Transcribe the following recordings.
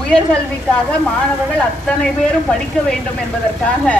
உயர்கல்விக்காக மாணவர்கள் அத்தனை பேரும் படிக்க வேண்டும் என்பதற்காக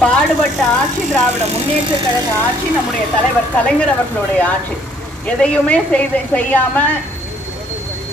பாடுபட்ட ஆட்சி திராவிட முன்னேற்ற கழக ஆட்சி நம்முடைய தலைவர் கலைஞர் அவர்களுடைய ஆட்சி. எதையுமே செய்த செய்யாம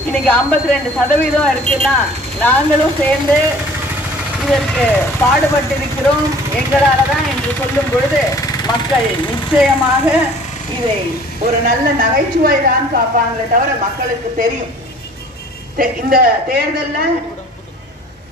இன்னைக்கு 52% ரெண்டு சதவீதம் இருக்குன்னா நாங்களும் சேர்ந்து இதற்கு பாடுபட்டிருக்கிறோம். எங்களால தான் என்று சொல்லும் பொழுது மக்கள் நிச்சயமாக இதை ஒரு நல்ல நகைச்சுவை தான் பார்ப்பாங்களே தவிர மக்களுக்கு தெரியும். இந்த தேர்தல்ல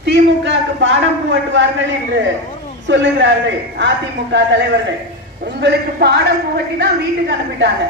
திமுகவுக்கு பாடம் புகட்டுவார்கள் என்று சொல்லுகிறார்கள் அதிமுக தலைவர்கள். உங்களுக்கு பாடம் புகட்டி தான் வீட்டுக்கு அனுப்பிட்டாங்க.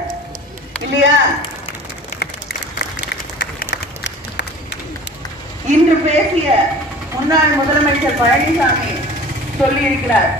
இல்லையா? இன்று பேசிய முன்னாள் முதலமைச்சர் பழனிசாமி சொல்லியிருக்கிறார்.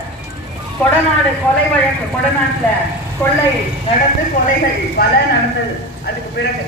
கொடநாடு கொலை வழக்கு கொடநாட்டுல கொள்ளை நடந்து கொலைகள் பல நடந்தது. அதுக்கு பிறகு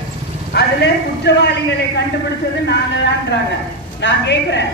அதுல குற்றவாளிகளை கண்டுபிடிச்சது நாங்க தான்றாங்க நான் கேக்குறேன்.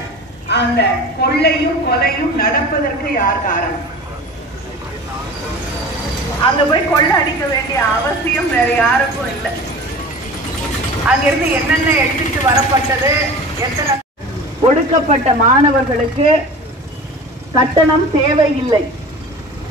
அந்த கொள்ளையும் கொலையும் நடப்பதற்கு யார் காரணம்? அங்க போய் கொள்ளை அடிக்க வேண்டிய அவசியம் வேற யாருக்கும் இல்லை. அங்கிருந்து என்னென்ன எடுத்துட்டு வரப்பட்டது எத்தனை ஒடுக்கப்பட்ட மாணவர்களுக்கு கட்டணம் தேவையில்லை.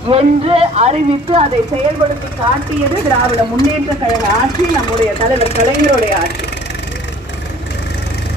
என்று அறிவித்து அதை செயல்படுத்தி காட்டியது திராவிட முன்னேற்ற கழக ஆட்சி நம்முடைய தலைவர் கலைஞருடைய ஆட்சி.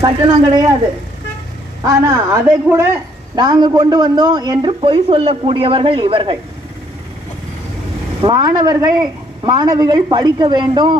கட்டணம் கிடையாது. ஆனா அதை கூட நாங்க கொண்டு வந்தோம் என்று பொய் சொல்லக்கூடியவர்கள் இவர்கள். மாணவர்கள் மாணவிகள் படிக்க வேண்டும்.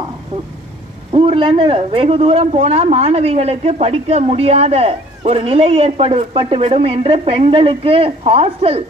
ஊர்ல இருந்து வெகு தூரம் போனா மாணவிகளுக்கு படிக்க முடியாத ஒரு நிலை ஏற்பட்டுவிடும் என்று பெண்களுக்கு ஹாஸ்டல்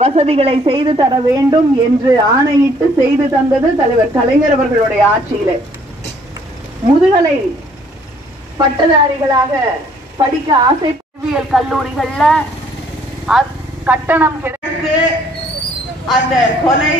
வசதிகளை செய்து தர வேண்டும் என்று ஆணையிட்டு செய்து தந்தது தலைவர் கலைஞர் அவர்களுடைய ஆட்சியிலே. முதுகலை பட்டதாரிகளாக படிக்க ஆசை அறிவியல் கல்லூரிகள்ல கட்டணம் கிடைக்கு அந்த கொலை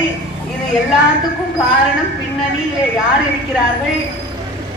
இது எல்லாத்துக்கும் காரணம் பின்னணியிலே யார் இருக்கிறார்கள்?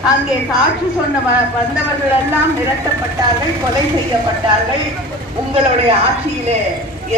அங்கே சாட்சி சொன்ன வ- வந்தவர்கள் எல்லாம் மிரட்டப்பட்டார்கள் கொலை செய்யப்பட்டார்கள். உங்களுடைய ஆட்சியிலே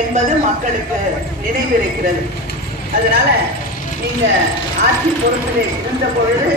என்பது மக்களுக்கு நினைவிருக்கிறது. அதனால நீங்க ஆட்சி பொறுப்பிலே இருந்த பொழுது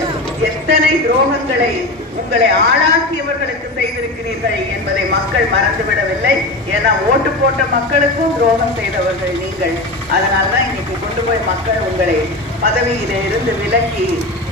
எத்தனை துரோகங்களை உங்களை ஆளாக்கியவர்களுக்கு செய்திருக்கிறீர்கள் என்பதை மக்கள் மறந்துவிடவில்லை. ஏன்னா ஓட்டு போட்ட மக்களுக்கும் துரோகம் செய்தவர்கள் நீங்கள். அதனால்தான் இன்னைக்கு கொண்டு போய் மக்கள் உங்களை பதவியிலே இருந்து விலக்கி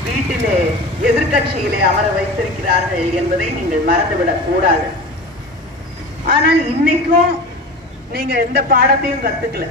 வீட்டிலே எதிர்க்கட்சியிலே அமர வைத்திருக்கிறார்கள் என்பதை நீங்கள் மறந்துவிடக் கூடாது ஆனால் இன்னைக்கும் நீங்க எந்த பாடத்தையும் கத்துக்கல.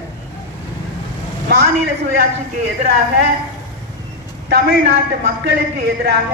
மாநில சுயாட்சிக்கு எதிராக தமிழ்நாட்டு மக்களுக்கு எதிராக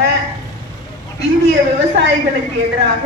இந்திய விவசாயிகளுக்கு எதிராக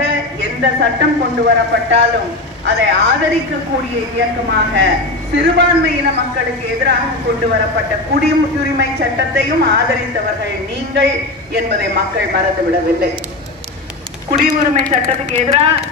எந்த சட்டம் கொண்டு வரப்பட்டாலும் அதை ஆதரிக்கக்கூடிய இயக்கமாக சிறுபான்மையின மக்களுக்கு எதிராக கொண்டு வரப்பட்ட குடியுரிமை சட்டத்தையும் ஆதரித்தவர்கள் நீங்கள் என்பதை மக்கள் மறந்துவிடவில்லை. குடியுரிமை சட்டத்துக்கு எதிராக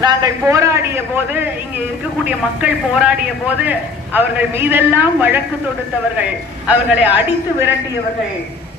நாங்கள் போராடிய போது இங்கே இருக்கக்கூடிய மக்கள் போராடிய போது அவர்கள் மீதெல்லாம் வழக்கு தொடுத்தவர்கள் அவர்களை அடித்து விரட்டியவர்கள்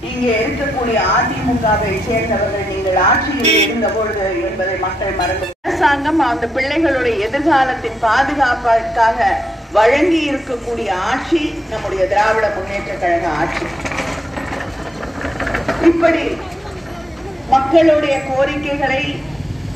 இங்கே இருக்கக்கூடிய அதிமுகவை சேர்ந்தவர்கள் நீங்கள் ஆட்சியில் இருந்த பொழுது என்பதை மக்கள் மறந்து அரசாங்கம் அந்த பிள்ளைகளுடைய எதிர்காலத்தின் பாதுகாப்பிற்காக வழங்கி இருக்கக்கூடிய ஆட்சி நம்முடைய திராவிட முன்னேற்ற கழக ஆட்சி. இப்படி மக்களுடைய கோரிக்கைகளை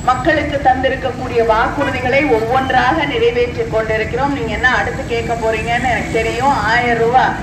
மக்களுக்கு தந்திருக்கக்கூடிய வாக்குறுதிகளை ஒவ்வொன்றாக நிறைவேற்றி கொண்டிருக்கிறோம். நீங்க என்ன அடுத்து கேட்க போறீங்கன்னு எனக்கு தெரியும். ஆயிரம் ரூபாய்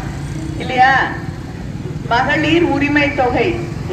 இல்லையா? மகளிர் உரிமை தொகை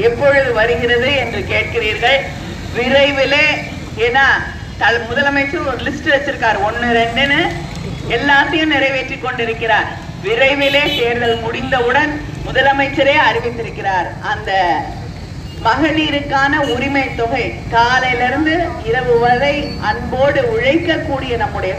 எப்பொழுது வருகிறது என்று கேட்கிறீர்கள்? விரைவிலே. ஏன்னா முதலமைச்சர் ஒரு லிஸ்ட் வச்சிருக்கார். ஒன்னு ரெண்டுன்னு எல்லாத்தையும் நிறைவேற்றி கொண்டிருக்கிறார். விரைவிலே தேர்தல் முடிந்தவுடன் முதலமைச்சரே அறிவித்திருக்கிறார். அந்த மகளிருக்கான உரிமை தொகை காலையிலிருந்து இரவு வரை அன்போடு உழைக்கக்கூடிய நம்முடைய